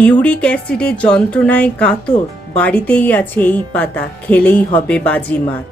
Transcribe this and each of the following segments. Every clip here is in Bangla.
ইউরিক অ্যাসিডের যন্ত্রণায় কাতর, বাড়িতেই আছে এই পাতা, খেলেই হবে বাজিমাত।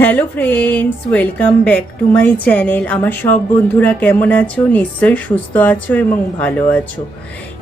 Hello friends welcome back to my channel আমার সব বন্ধুরা কেমন আছো? নিশ্চয়ই সুস্থ আছো এবং ভালো আছো।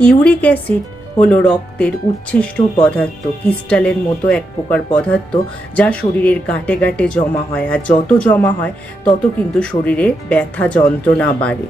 ইউরিক অ্যাসিড হলো রক্তের উচ্ছিষ্ট পদার্থ, ক্রিস্টালের মতো এক প্রকার পদার্থ যা শরীরের গাঁটে গাঁটে জমা হয়। আর যত জমা হয়, তত কিন্তু শরীরে ব্যথা যন্ত্রণা বাড়ে।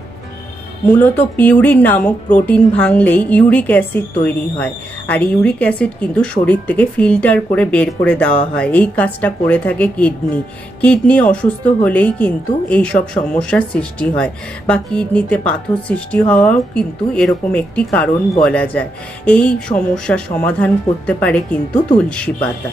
মূলত পিউরিন নামক প্রোটিন ভাঙলেই ইউরিক অ্যাসিড তৈরি হয়। আর ইউরিক অ্যাসিড কিন্তু শরীর থেকে ফিল্টার করে বের করে দেওয়া হয়। এই কাজটা করে থাকে কিডনি। কিডনি অসুস্থ হলেই কিন্তু এই সব সমস্যার সৃষ্টি হয় বা কিডনিতে পাথর সৃষ্টি হওয়াও কিন্তু এরকম একটি কারণ বলা যায়। এই সমস্যার সমাধান করতে পারে কিন্তু তুলসী পাতা।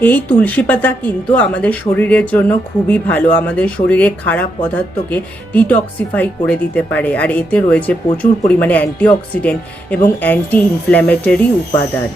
এই তুলসী পাতা কিন্তু আমাদের শরীরের জন্য খুবই ভালো। আমাদের শরীরে খারাপ পদার্থকে ডিটক্সিফাই করে দিতে পারে। আর এতে রয়েছে প্রচুর পরিমাণে অ্যান্টিঅক্সিডেন্ট এবং অ্যান্টি ইনফ্ল্যামেটরি উপাদান।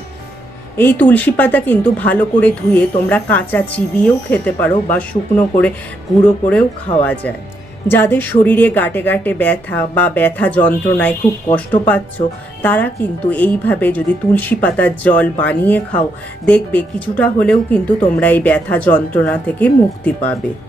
এই তুলসী পাতা কিন্তু ভালো করে ধুয়ে তোমরা কাঁচা চিবিয়েও খেতে পারো বা শুকনো করে, গুঁড়ো করেও খাওয়া যায়। যাদের শরীরে গাঁটে গাঁটে ব্যথা বা ব্যথা যন্ত্রণায় খুব কষ্ট পাচ্ছ, তারা কিন্তু এইভাবে যদি তুলসী পাতার জল বানিয়ে খাও, দেখবে কিছুটা হলেও কিন্তু তোমরা এই ব্যথা যন্ত্রণা থেকে মুক্তি পাবে।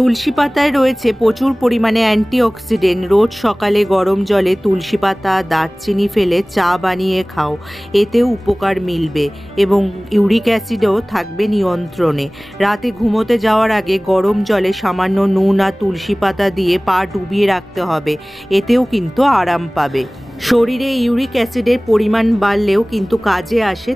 তুলসী পাতায় রয়েছে প্রচুর পরিমাণে অ্যান্টিঅক্সিডেন্ট। রোজ সকালে গরম জলে তুলসী পাতা, দারচিনি ফেলে চা বানিয়ে খাও। এতেও উপকার মিলবে এবং ইউরিক অ্যাসিডও থাকবে নিয়ন্ত্রণে। রাতে ঘুমোতে যাওয়ার আগে গরম জলে সামান্য নুন আর তুলসী পাতা দিয়ে পা ডুবিয়ে রাখতে হবে। এতেও কিন্তু আরাম পাবে। শরীরে ইউরিক অ্যাসিডের পরিমাণ বাড়লেও কিন্তু কাজে আসে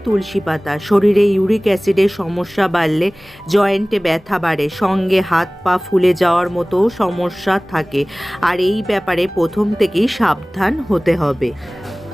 তুলসী পাতা। শরীরে ইউরিক অ্যাসিডের সমস্যা বাড়লে জয়েন্টে ব্যথা বাড়ে, সঙ্গে হাত পা ফুলে যাওয়ার মতো সমস্যা থাকে। আর এই ব্যাপারে প্রথম থেকেই সাবধান হতে হবে।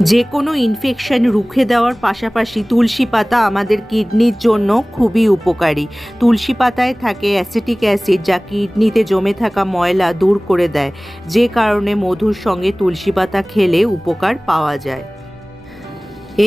যে কোনো ইনফেকশন রুখে দেওয়ার পাশাপাশি তুলসী পাতা আমাদের কিডনির জন্য খুবই উপকারী। তুলসী পাতায় থাকে অ্যাসিটিক অ্যাসিড যা কিডনিতে জমে থাকা ময়লা দূর করে দেয়, যে কারণে মধুর সঙ্গে তুলসী পাতা খেলে উপকার পাওয়া যায়।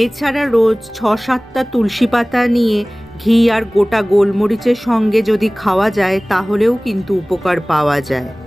এছাড়া রোজ ছ সাতটা তুলসী পাতা নিয়ে ঘি আর গোটা গোলমরিচের সঙ্গে যদি খাওয়া যায়, তাহলেও কিন্তু উপকার পাওয়া যায়।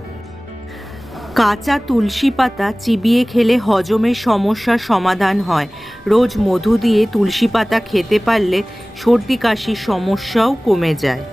কাঁচা তুলসী পাতা চিবিয়ে খেলে হজমের সমস্যার সমাধান হয়। রোজ মধু দিয়ে তুলসী পাতা খেতে পারলে সর্দি, কাশির সমস্যাও কমে যায়।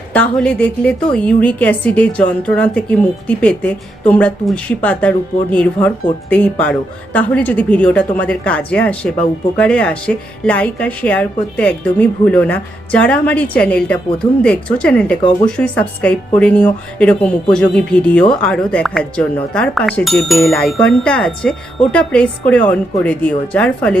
তাহলে দেখলে তো ইউরিক অ্যাসিডের যন্ত্রণা থেকে মুক্তি পেতে তোমরা তুলসী পাতার উপর নির্ভর করতেই পারো। তাহলে যদি ভিডিওটা তোমাদের কাজে আসে বা উপকারে আসে লাইক আর শেয়ার করতে একদমই ভুলো না। যারা আমার এই চ্যানেলটা প্রথম দেখছ চ্যানেলটাকে অবশ্যই সাবস্ক্রাইব করে নিও। এরকম উপযোগী ভিডিও আরও দেখার জন্য। তার পাশে যে বেল আইকনটা আছে, ওটা প্রেস করে অন করে দিও। যার ফলে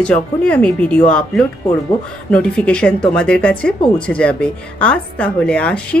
যখনই আমি ভিডিও আপলোড করব নোটিফিকেশন তোমাদের কাছে পৌঁছে যাবে। আজ তাহলে আসি।